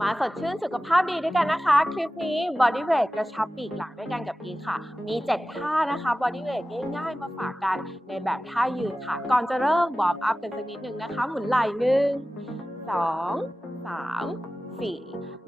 มาสดชื่นสุขภาพดีด้วยกันนะคะ คลิปนี้ body weight กระชับปีกหลังด้วยกันกับอีค่ะ มี 7 ท่านะคะ body weight ง่ายๆ มาฝากกันในแบบท่ายืนค่ะ ก่อนจะเริ่มวอร์มอัพกันสักนิดหนึ่งนะคะ หมุนไหล่หนึ่งสองสามสี่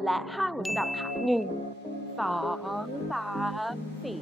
และห้าหมุนกลับค่ะหนึ่งสองสามสี่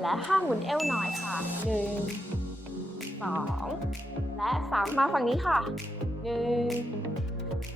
และห้าหมุนเอวหน่อยค่ะหนึ่งสองและสามมาฝั่งนี้ค่ะหนึ่ง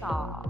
สอง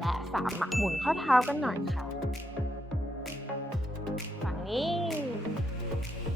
และสามหมักหมุนข้อเท้ากันหน่อยค่ะ ฝั่งนี้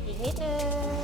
อีกนิดนึง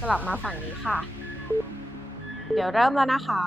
สลับมาฝั่งนี้ค่ะ เดี๋ยวเริ่มแล้วนะคะ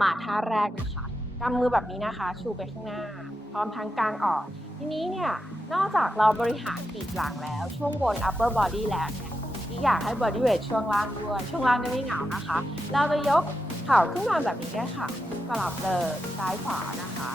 มาท่าแรกนะคะกำมือแบบนี้นะคะ ชูไปข้างหน้า พร้อมทั้งกลางออก ทีนี้เนี่ย นอกจากเราบริหารปีกหลังแล้ว ช่วงบน upper body แล้วเนี่ยอีกอยากให้ body weight ช่วงล่างด้วย ช่วงล่างได้ไม่เหงานะคะ เราจะยก ข่าวขึ้นมาแบบนี้ได้ค่ะ สลับเลยซ้ายขวานะคะ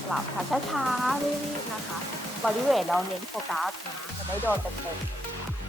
สลับค่ะช้าๆไม่รีบนะคะ body weight เราเน้นโฟกัสนะจะได้โดนเต็ม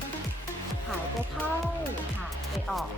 ๆหายใจเข้าหายใจออก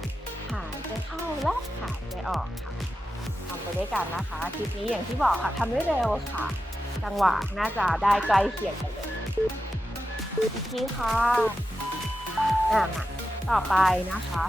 หายใจเข้าและหายใจออกค่ะทำไปด้วยกันนะคะคลิปนี้อย่างที่บอกค่ะทำได้เร็วค่ะ จังหวะน่าจะได้ใกล้เคียงกันเลยอีกทีค่ะอะมาต่อไปนะคะ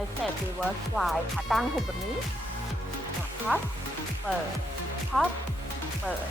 ไ i เ e p reverse fly ค่ะตั้งหุบแบบนี้พับเปิดพับเปิด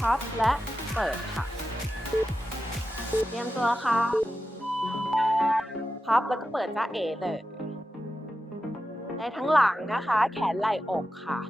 พับและเปิดค่ะ เตรียมตัวค่ะ พับแล้วก็เปิดจ้าเอเลยได้ทั้งหลังนะคะ แขนไหล่อกค่ะ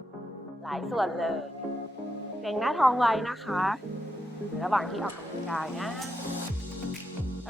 หลายส่วนเลยเกรงหน้าท้องไว้นะคะ ระหว่างที่ออกกำลังกายนะ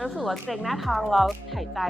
รู้สึกว่าเกรงหน้าท้องเราหายใจ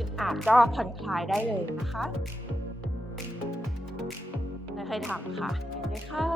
อึดอัดก็ผ่อนคลายได้เลยนะคะค่อยๆทำค่ะ หายใจเข้า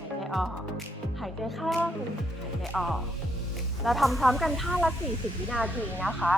หายใจออก หายใจเข้า หายใจออก เราทำพร้อมกันท่าละ 40 วินาทีนะคะ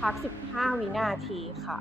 พัก 15 วินาทีค่ะ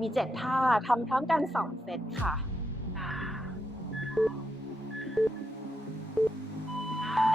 มี 7 ท่าทำพร้อมกัน 2 เซตค่ะ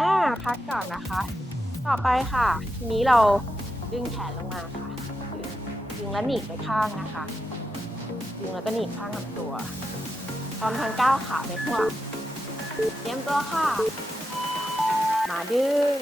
อ่าพักก่อนนะคะ ต่อไปค่ะ ทีนี้เราดึงแขนลงมาค่ะ ดึงแล้วหนีบไปข้างนะคะดึงแล้วก็หนีบข้างลำตัวพร้อมทั้งก้าวขาไปข้างหลังเตรียมตัวค่ะ มาดึง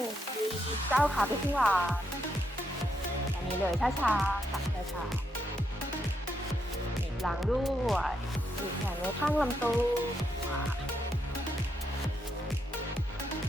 ก้าวขาไปข้างหลังอันนี้เลยช้าๆตักช้าๆหนีบหลังด้วยหนีบแขนไว้ข้างลำตัว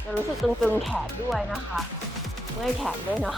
จะรู้สึกตึงๆแขนด้วยนะคะ เมื่อยแขนด้วยเนาะ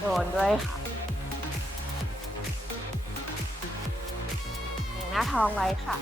โดนด้วยค่ะ น้าท้องไว้ค่ะ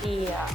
เดียว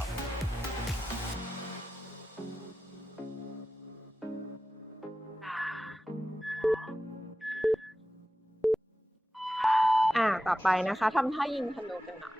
อ่าต่อไปนะคะทำท่ายิงธนูกันหน่อย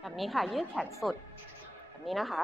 แบบนี้ค่ะ ยืดแขนสุด แบบนี้นะคะ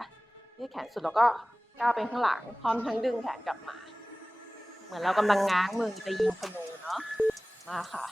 ยืดแขนสุดแล้วก็ก้าวไปข้างหลัง พร้อมทั้งดึงแขนกลับมา เหมือนเรากำลังง้างมือจะยิงธนูเนาะ มาค่ะ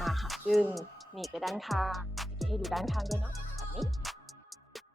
มาค่ะดึงหนีไปด้านข้างเดี๋ยวจะให้ดูด้านข้างด้วยเนาะแบบนี้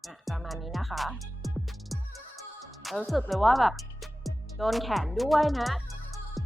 อะประมาณนี้นะคะรารู้สึกเลยว่าแบบโดนแขนด้วยนะ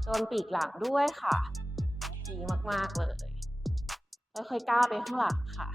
โดนปีกหลังด้วยค่ะ ดีมากๆเลยค่อยๆก้าวไปข้างหลังค่ะ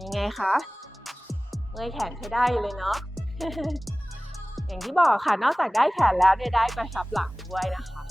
ยังไงคะ เมื่อยแขนใช้ได้เลยเนาะ อย่างที่บอกค่ะ นอกจากได้แขนแล้วเนี่ยได้กระชับหลังด้วยนะคะ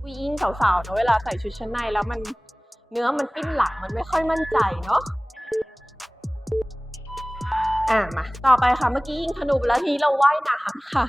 ผู้หญิงสาวๆเนาะเวลาใส่ชุดชั้นในแล้วมันเนื้อมันปิ้นหลังมันไม่ค่อยมั่นใจเนาะอะมาต่อไปค่ะเมื่อกี้ยิงธนูไปแล้วทีเราว่ายน้ำค่ะ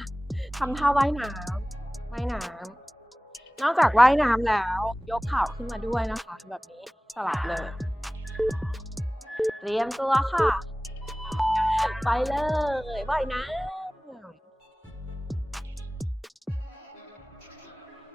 ทำท่าว่ายน้ำว่ายน้ำนอกจากว่ายน้ำแล้วยกเข่าขึ้นมาด้วยนะคะ แบบนี้สลับเลย เตรียมตัวค่ะ ไปเลยว่ายน้ำ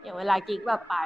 อย่างเวลากิ๊กแบบไป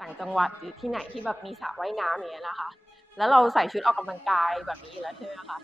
ต่างจังหวัดหรือที่ไหนที่แบบมีสระว่ายน้ำอย่างเงี้ยนะคะ แล้วเราใส่ชุดออกกำลังกายแบบนี้แล้วใช่ไหมคะ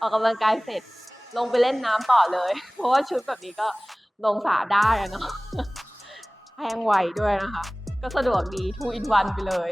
ออกกำลังกายเสร็จลงไปเล่นน้ำต่อเลย เพราะว่าชุดแบบนี้ก็ลงสระได้อะเนาะแห้งไวด้วยนะคะ ก็สะดวกดี two in one ไปเลย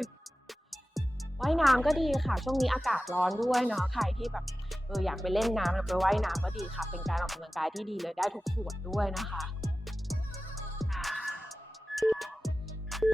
ว่ายน้ำก็ดีค่ะ ช่วงนี้อากาศร้อนด้วยเนาะ ใครที่แบบ เอออยากไปเล่นน้ำอยากไปว่ายน้ำก็ดีค่ะ เป็นการออกกำลังกายที่ดีเลยได้ทุกส่วนด้วยนะคะ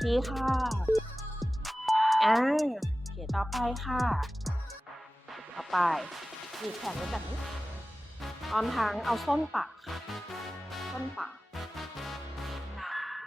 ชี้ค่ะอ่าเขียนต่อไปค่ะต่อไปหนีบแขนไว้แบบนี้พร้อมทั้งเอาส้นปากค่ะส้นปาก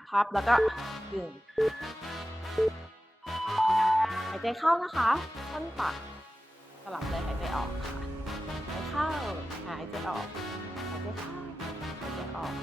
พับแล้วก็ดึงหายใจเข้านะคะส้นปาก ลับเลยหายใจออกค่ะหายเข้าหายใจออกหายใจเข้าหายใจออก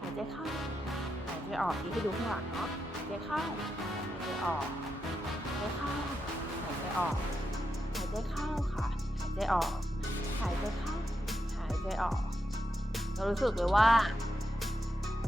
หายใจเข้าหายใจออกอีกให้ดูข้างหลังเนาะหายใจเข้าหายใจออกหายใจเข้าหายใจออกหายใจเข้าค่ะหายใจออกหายใจเข้าหายใจออกเรารู้สึกเลยว่า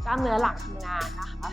กล้ามเนื้อหลังทำงานนะคะ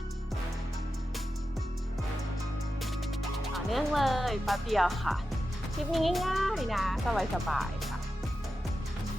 ต่อเนื่องเลยแป๊บเดียวค่ะ คลิปนี้ง่ายๆนะ สบายๆค่ะ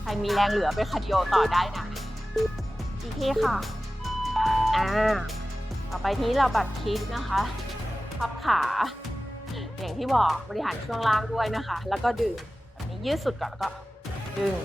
ใครมีแรงเหลือไปคาร์ดิโอต่อได้นะ อีกทีค่ะ อ่า ต่อไปทีนี้เราบัดคิดนะคะพับขา อย่างที่บอกบริหารช่วงล่างด้วยนะคะ แล้วก็ดึงแบบนี้ยืดสุดก่อนแล้วก็ ดึง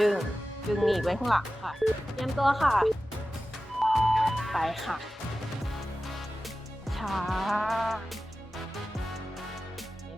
ดึง ดึงหนีบไว้ข้างหลังค่ะเตรียมตัวค่ะ ไปค่ะ ช้า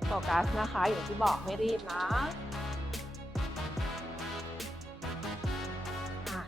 โฟกัสนะคะอย่างที่บอกไม่รีบนะ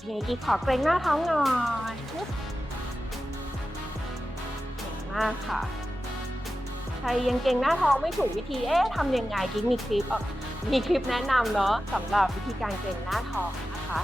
ทีนี้กิ๊กขอเกรงหน้าท้องหน่อยเก่งมากค่ะ ใครยังเก่งหน้าท้องไม่ถูกวิธี เอ๊ะทำยังไงกิ๊กมีคลิปเอ่อมีคลิปแนะนำเนาะสำหรับวิธีการเก่งหน้าท้องนะคะ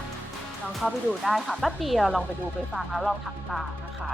ลองเข้าไปดูได้ค่ะแป๊บเดียวลองไปดูไปฟังแล้วลองทำตามนะคะ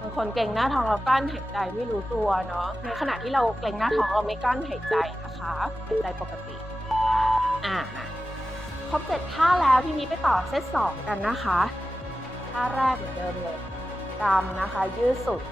บางคนเก่งหน้าท้องเรากลั้นหายใจไม่รู้ตัวเนาะในขณะที่เราเกรงหน้าท้องเราไม่กลั้นหายใจนะคะหายใจปกติอะมาครบเจ็ดท่าแล้วทีนี้ไปต่อเซตสองกันนะคะท่าแรกเหมือนเดิมเลยกำนะคะ ยืดสุด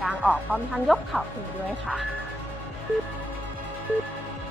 กลางออกพร้อมทั้งยกเข่าขึ้นด้วยค่ะ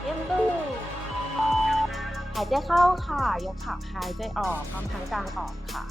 เยี่ยมดูหายใจเข้าค่ะ ยกขาหายใจออกพร้อมทั้งกลางออกค่ะ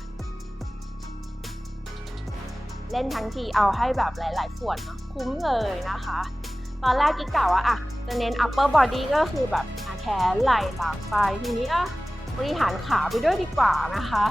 เล่นทั้งทีเอาให้แบบหลาย ๆ ส่วนเนาะคุ้มเลยนะคะ ตอนแรกกิ๊กกล่าวว่าอะจะเน้น upper body ก็คือแบบแขนไหล่หลังไปทีนี้อะบริหารขาไปด้วยดีกว่านะคะ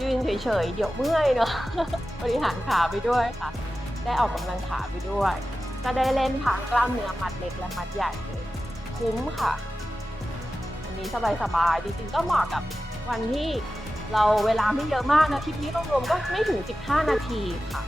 ยืนเฉย ๆ เดี๋ยวเมื่อยเนาะบริหารขาไปด้วยค่ะ ได้ออกกำลังขาไปด้วย ก็ได้เล่นทั้งกล้ามเนื้อมัดเล็กและมัดใหญ่เลยคุ้มค่ะ อันนี้สบาย ๆ จริง ๆ ก็เหมาะกับวันที่ เราเวลาไม่เยอะมากนะคลิปนี้รวมๆก็ไม่ถึง 15 นาทีค่ะ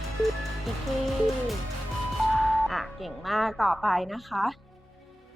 อีกที่อะเก่งมากต่อไปนะคะ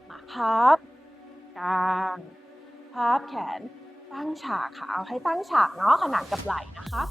มาพับกลางพับแขนตั้งฉากค่ะเอาให้ตั้งฉากเนาะขนาดกับไหล่นะคะ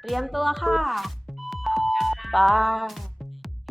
เตรียมตัวค่ะบาย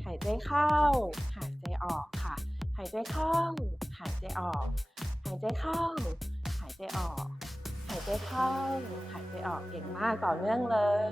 หายใจเข้า หายใจออกค่ะ หายใจเข้า หายใจออก หายใจเข้า ใจออก หายใจเข้า หายใจออกเก่งมากต่อเนื่องเลย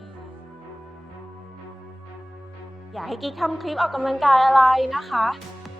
อยากให้กิ๊กทำคลิปออกกำลังกายอะไรนะคะ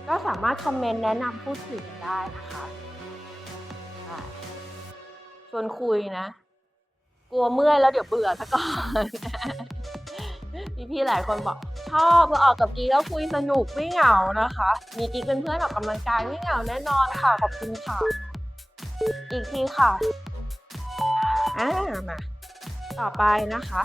ก็สามารถคอมเมนต์แนะนำพูดคุยกันได้นะคะได้ชวนคุยนะ กลัวเมื่อยแล้วเดี๋ยวเบื่อซะก่อนพี่ๆหลายคนบอกชอบมาออกกับกิ๊กแล้วคุยสนุกไม่เหงานะคะ มีกิ๊กเป็นเพื่อนออกกำลังกายไม่เหงาแน่นอนค่ะ ขอบคุณค่ะ อีกทีค่ะ อ่า มา ต่อไปนะคะ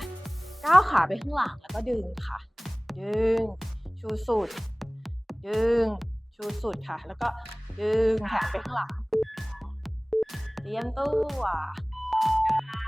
ก้าวขาไปข้างหลังแล้วก็ดึงค่ะ ดึง ชูสุด ดึง ชูสุดค่ะ แล้วก็ดึงแขนไปข้างหลัง เตรียมตัว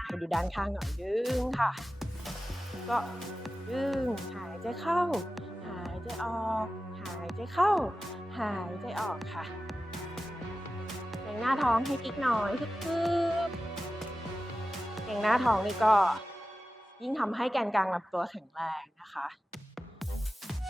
ให้ดูด้านข้างหน่อย ดึงค่ะ ก็ดึง หายใจเข้า หายใจออก หายใจเข้า หายใจออกค่ะ หน้าท้องให้กิ๊กหน่อยฮึบเก่งหน้าท้องนี่ก็ ยิ่งทำให้แกนกลางลำตัวแข็งแรงนะคะ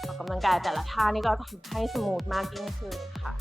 ออกกำลังกายแต่ละท่านี่ก็ทำให้สมูทมากยิ่งขึ้นค่ะ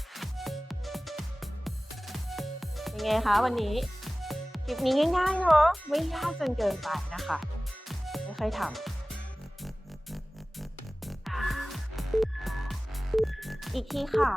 เป็นไงคะวันนี้คลิปนี้ง่ายๆเนาะไม่ยากจนเกินไปนะคะไม่ค่อยทำอีกทีค่ะ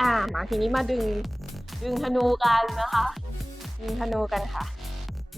อ่ามาทีนี้มาดึง ดึงธนูกันนะคะดึงธนูกันค่ะ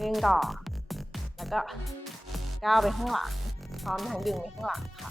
ดึงก่อน แล้วก็ก้าวไปข้างหลัง พร้อมทั้งดึงไปข้างหลังค่ะ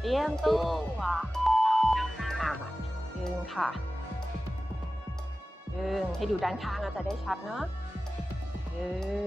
เตรียมตัวอ่ามาดึงค่ะ ดึงให้ดูด้านข้างเราจะได้ชัดเนาะดึง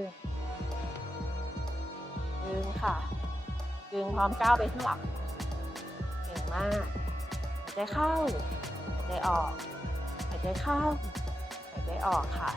ดึงค่ะ ดึงพร้อมก้าวไปข้างหลังเก่งมาก ใจเข้า ใจออก หายใจเข้า หายใจออกค่ะ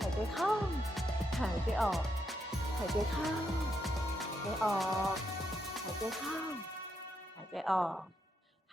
หายใจเข้า หายใจออก หายใจเข้า หายใจออก หายใจเข้า หายใจออก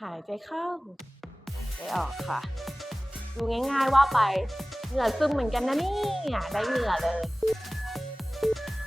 หายใจเข้า หายใจออกค่ะ ดูง่ายๆว่าไป เหงื่อซึมเหมือนกันนะนี่ได้เหงื่อเลย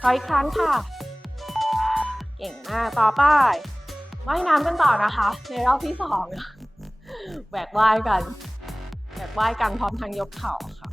ขออีกครั้งค่ะ เก่งมาก ต่อไปว่ายน้ำกันต่อนะคะ ในรอบที่สอง แบกว่ายกันแบกว่ายกันพร้อมทางยกเข่าค่ะ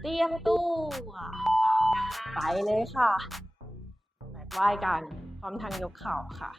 เตียมตัวไปเลยค่ะ แบกว่ายกันพร้อมทางยกเข่าค่ะ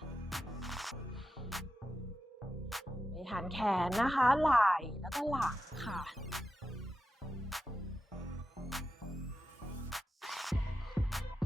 บริหารแขนนะคะ ไหล่แล้วก็หลังค่ะ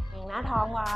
เก่งหน้าท้องไว้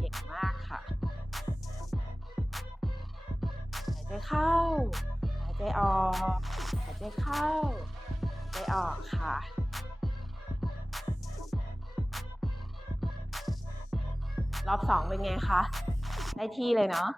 เก่งมาก ใจเข้า หายใจออก หายใจเข้า หายใจออกค่ะรอบสองเป็นไงคะ ได้ที่เลยเนาะ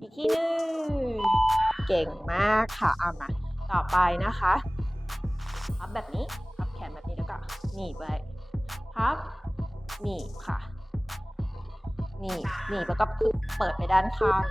อีกที่หนึ่งเก่งมากค่ะเอามา ต่อไปนะคะพับแบบนี้ พับแขนแบบนี้แล้วก็หนีบไว้ พับ หนีบค่ะ นีบหนีบแล้วก็พึบเปิดไปด้านข้าง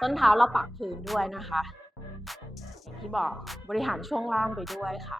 ส้นเท้าเราปักพื้นด้วยนะคะอย่างที่บอกบริหารช่วงล่างไปด้วยค่ะ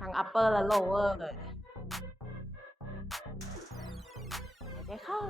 ทั้ง upper และ lower เลยหายใจเข้า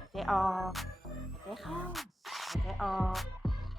หายใจออกหายใจเข้าหายใจออก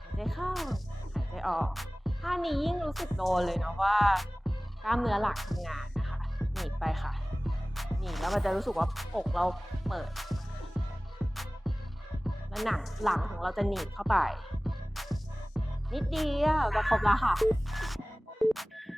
หายใจเข้าหายใจออกท่านี้ยิ่งรู้สึกโดนเลยเนาะว่ากล้ามเนื้อหลักทำงาน ไปค่ะ นีบแล้วมันจะรู้สึกว่าอกเราเปิดแล้วหนังหลังของเราจะหนีบเข้าไป นิดเดียวจะครบแล้วค่ะ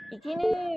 อีกที่หนึ่ง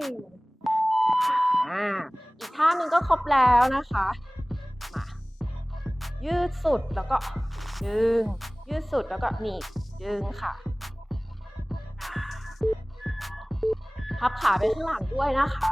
อีกท่าหนึ่งก็ครบแล้วนะคะมายืดสุดแล้วก็ดึง ยืดสุดแล้วก็หนีบดึงค่ะพับขาไปข้างหลังด้วยนะคะ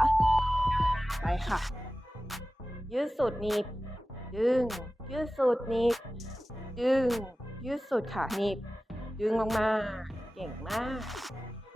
ไปค่ะ ยืดสุดหนีบ ดึง ยืดสุดหนีบ ดึง ยืดสุดค่ะหนีบ ดึงลงมา เก่งมาก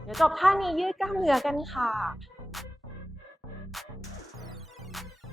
เดี๋ยวจบท่านี้ยืดกล้ามเนื้อกันค่ะ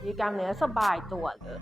ยืดกล้ามเนื้อสบายตัวเลย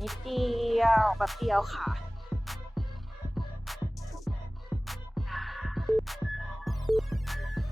นิดเดียวแบบเดียวค่ะ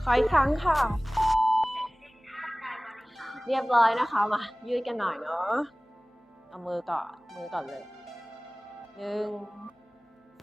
ขออีกครั้งค่ะ เรียบร้อยนะคะ มายืดกันหน่อยเนาะ เอามือก่อน มือก่อนเลย หนึ่ง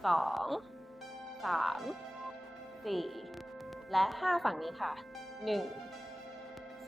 สอง สาม สี่ และห้าฝั่งนี้ค่ะ หนึ่ง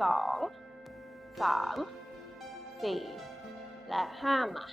สอง สาม สี่ และห้ามา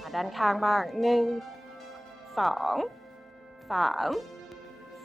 มาด้านข้างบ้างหนึ่งสองสาม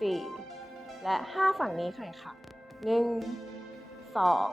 สี่และห้าฝั่งนี้ค่ะค่ะหนึ่งสอง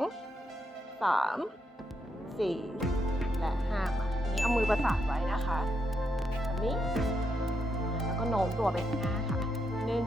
สามสี่และห้ามาทีนี้เอามือประสานไว้นะคะแบบนี้แล้วก็โน้มตัวไปข้างหน้าค่ะหนึ่ง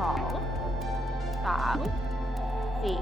สองสามสี่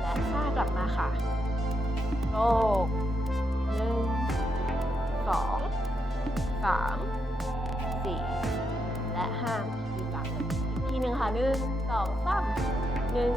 และห้ากลับมาค่ะโลก หนึ่งสองสามสี่และห้ายืดหลังอีกทีหนึ่งค่ะหนึ่งสองสามหนึ่ง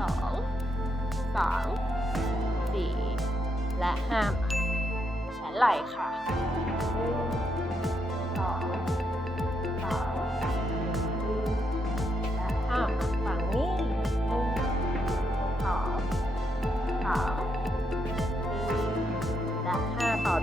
สองสามสี่และห้ามาแขนไหล่ค่ะ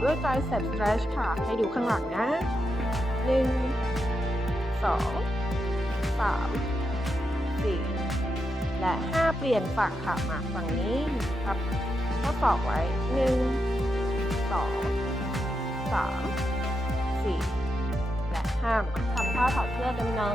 ด้วย tricep stretch ค่ะ ให้ดูข้างหลังนะ 1 2 3 4 และ 5 เปลี่ยนฝั่งค่ะ มาฝั่งนี้ครับข้อศอกไว้ 1 2 3 4 และ 5ทำท่าถอดเสื้อกันินะ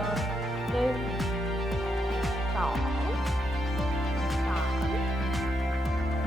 1 2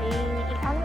3 4อีกครั้ง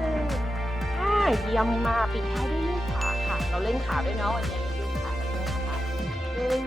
เยี่ยมมากปิดท้ายด้วยลื่นขาค่ะ เราเล่นขาด้วยเนาะวันนี้ลื่นขากันด้วยนะคะหนึ่ง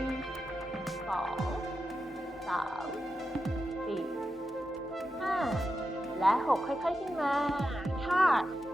สองสามสี่ห้าและหกค่อย ๆ ขึ้นมา ถ้า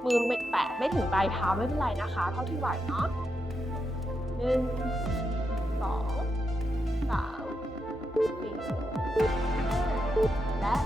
มือไม่แตะไม่ถึงปลายเท้าไม่เป็นไรนะคะ เท่าที่ไหวเนาะหนึ่ง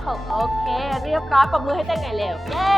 และหกโอเค เรียบร้อยปรบมือให้เต้นหน่อยเร็วเย้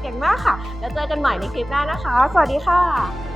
เก่งมากค่ะ แล้วเจอกันใหม่ในคลิปหน้านะคะ สวัสดีค่ะ